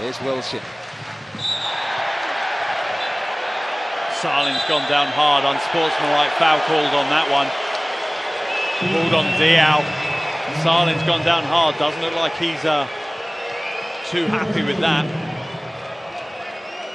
Here's Wilson. Salin's gone down hard, unsportsmanlike foul called on that one. Called on Diao. Salin's gone down hard, doesn't look like he's uh, too happy with that.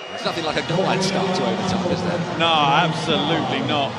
There's nothing like a glide start to overtime, is there? No, absolutely not.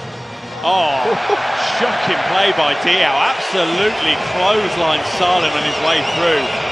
Oh, shocking play by Diao. Absolutely clothesline Salin on his way through.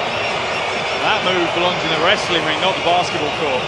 That move belongs in the wrestling ring, not the basketball court.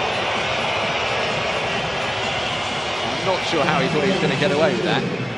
I'm not sure how he thought he was going to get away with that.